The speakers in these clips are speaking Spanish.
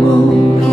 Oh.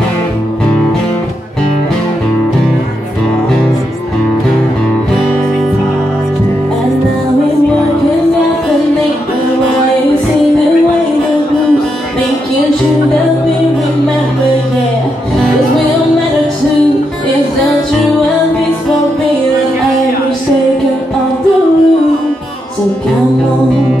So come on,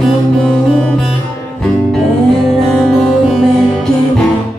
El amor me quema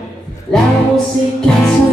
La música es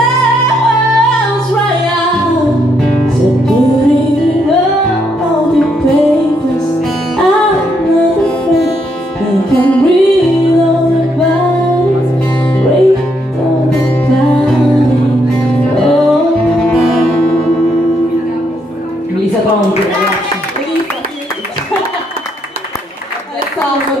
Esatto,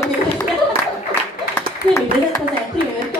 quindi.